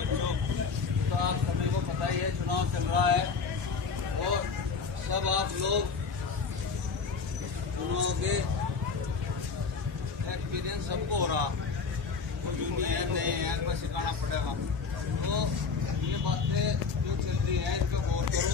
बच्चों तो आप सभी को पता ही है, चुनाव चल रहा है और सब आप लोग के एक्सपीरियंस सबको हो रहा। कुछ नहीं है सिखाना पड़ेगा। तो ये बातें जो चल रही है इन पर गौर करो।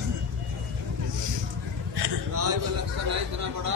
राज इलेक्शन है इतना बड़ा।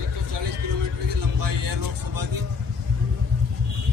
एक सौ चालीस किलोमीटर की लंबाई है लोकसभा की।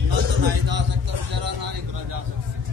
बेचारा ना इतना जा सकता।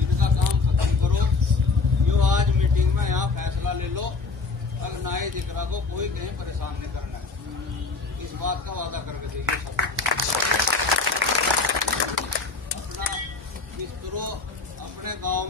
इनका काम खत्म करो जो आज मीटिंग में यहाँ फैसला ले लो। अगर ना ही दिकरा कोई कहीं परेशान नहीं करना है। इस बात का वादा करके देखिए अपना इस तरह अपने गाँव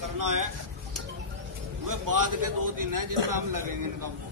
करना है। वह बाद के दो दिन है जिसमें हम लगेंगे इन कामों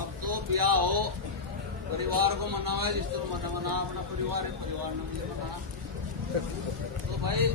अब तो ब्याह हो परिवार को मनाओ है जिस तरह मना मना अपना परिवार है, परिवार ने भी मना तो भाई,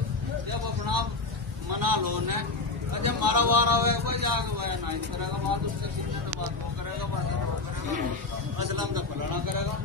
जब अपना मना लो ने जब मारा वारा हुआ कोई जाके वह नहीं करेगा, बात उससे सीधे तो बात वो करेगा, बात वो करेगा, असलम तो फलाना करेगा।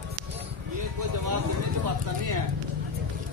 ये कोई जवाब देने की बात नहीं है।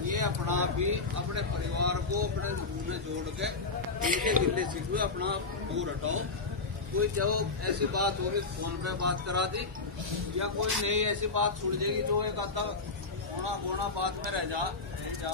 ये अपना भी अपने परिवार को अपने जोड़ के, इनके गिले सीखो अपना दूर हटाओ? कोई जब ऐसी बात होगी फ़ोन पे बात करा दी, या कोई नई ऐसी बात सुन जाएगी जो एक आता होना होना बात में रह जा रह जा।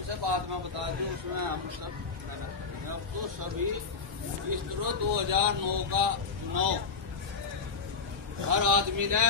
उसे बाद में बता दी, उसमें हम सब अब तो सभी इस तरह 2009 का नौ। हर आदमी ने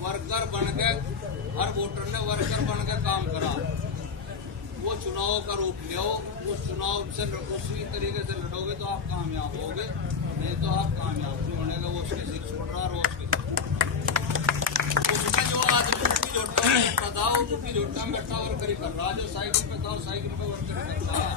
वर्कर बन के हर वोटर ने वर्कर बन के काम करा। वो चुनाव का रूप लियो, उस चुनाव से उसी तरीके से लड़ोगे तो आप कामयाब होगे। नहीं तो आप कामयाब नहीं होने का वो उसके सिर छोड़ रहा और उसके उसमें जो आदमी मुट्ठी जोड़ता है पता हो जोड़ता में बैठा वर्कर ही कर रहा जो साइकिल पे था साइकिल पे वर्कर कर रहा।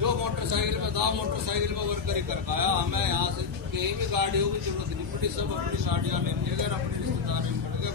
जो मोटरसाइकिल पे था मोटरसाइकिल पे वर्कर कर पाया। हमें यहाँ से कहीं भी गाड़ियों की ज़रूरत नहीं पड़ी, सब अपनी गाड़ियाँ ले गए अपने रिश्तेदार में पड़ गए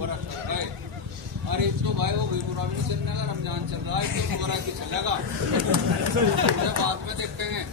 वर्क कर गए एक तो भाई, वो बेबुरा भी नहीं चलने का, रमज़ान चल रहा है, एक तो बुरा की चलेगा बाद में देखते हैं।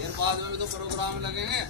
फिर बाद में भी तो प्रोग्राम लगेंगे।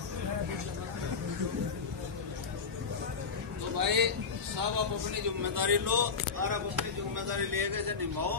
तो भाई, सब आप अपनी ज़िम्मेदारी लो और आप अपनी ज़िम्मेदारी लेके से निभाओ।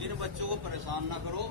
इन बच्चों को परेशान ना करो।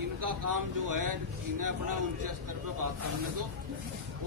इनका काम जो है, इन्हें अपना ऊँचे स्तर पे बात करने दो।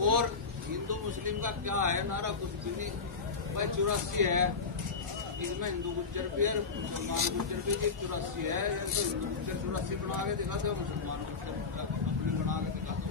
और हिंदू मुस्लिम का क्या है, नारा कुछ भी नहीं। भाई, चौरासी है। इसमें हिंदू गुज्जर भी है, मुसलमान गुज्जर भी चौरासी है। तो हिंदू गुज्जर चौरासी बना के दिखा दो मुसलमान गुज्जर अपनी बना के दिखा दो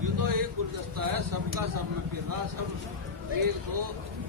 ये तो एक गुलदस्ता है, सबका सब में फिर रहा सब एक तो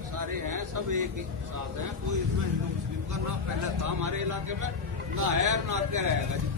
सारे हैं, सब एक ही साथ हैं, कोई इसमें हिंदू मुस्लिम का ना पहले था हमारे इलाके में, ना है ना आगे रहेगा जी।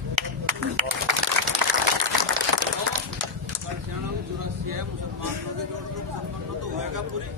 परसियाना को चौरासी है, मुसलमान के जोड़ दो मुसलमान तो पूरी।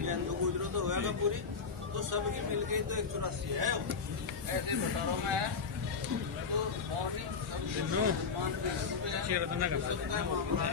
हिंदू, गुजरो तो होएगा पूरी। तो सबकी मिल गई तो एक चौरासी है। ऐसे भटारों में है तो सब के हिस्से में है। है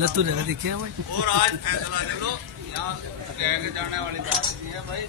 लतू भाई। और आज फैसला ले लो। यहाँ के जाने वाली बात नहीं है भाई।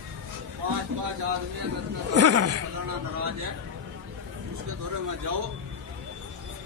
पाँच पाँच आदमी अगर फलाना नाराज़ है, उसके दौरे में जाओ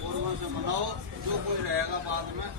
और वहाँ से मनाओ जो कोई रहेगा बाद में,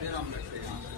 फिर हम बैठे यहाँ से।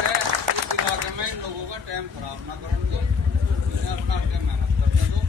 मैं इस इलाके में इन लोगों का टाइम खराब ना करने दो इन्हें अपना टाइम मेहनत करने दो।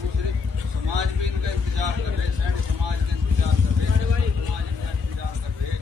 दूसरे, समाज भी इनका इंतज़ार कर रहे सैनिक समाज का इंतज़ार कर रहे समाज का इंतज़ार कर रहे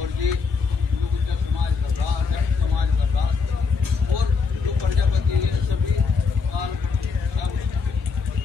और जी हिंदू गुज्जर समाज कर रहा जट समाज कर रहा और जो प्रजापति है सभी काल सब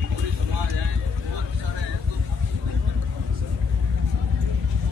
पूरी समाज है बहुत सारे हैं तो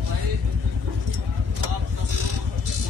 भाई आप सब लोग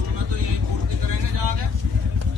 उनमें तो यही पूर्ति करेंगे जाके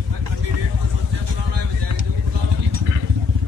मैं कैंडिडेट को सोचे बुलाना है विधायक जी को बुलाओगी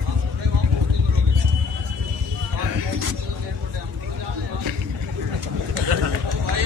आप थोड़े वहाँ पूर्ति करोगे और देर को टाइम को जाने तो भाई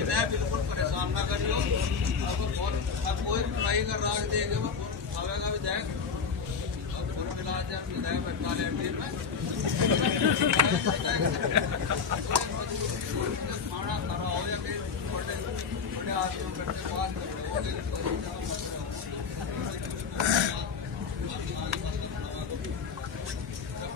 इन्हें बिल्कुल परेशान ना करियो अब फ़ोन अब कोई ट्राई कर रहा है देखे वो फ़ोन उठावेगा विधायक और फिर मिला जाए विधायक बैठा ले एंट्री में खाना खरा हो या फिर बड़े बड़े आदमी बैठे बात कर रहे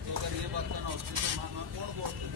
तो अगर ये बात करना होती है तो माना कौन बोलते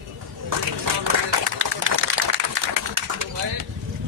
तो भाई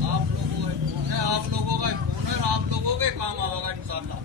आप लोगों का फ़ोन है आप लोगों का फ़ोन है और आप लोगों के काम आएगा इंशाल्लाह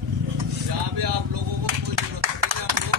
जहाँ भी आप लोगों को कोई ज़रूरत पड़ेगी हम लोग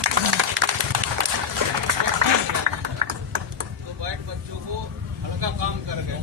तो बैठ बच्चों को हल्का काम कर गए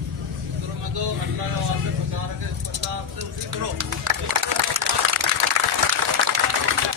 तो मैं तो अल्लाह ने वास्ते बचा रखे इस पर आपसे उसी करो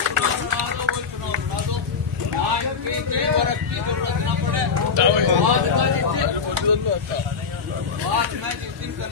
चुनाव लड़ा दो कोई चुनाव लड़ा दो आज की कई वर्ष की ज़रूरत ना पड़े आज का जिस दिन आज मैं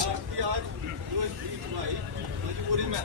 आज जो स्पीच भाई मजबूरी में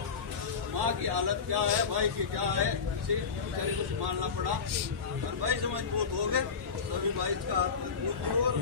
माँ की हालत क्या है भाई की क्या है इसे बेचारे को संभालना पड़ा और भाई से मज़बूत हो गए सभी भाई का हाथ मज़बूत हो और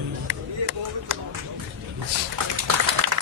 ये कोविड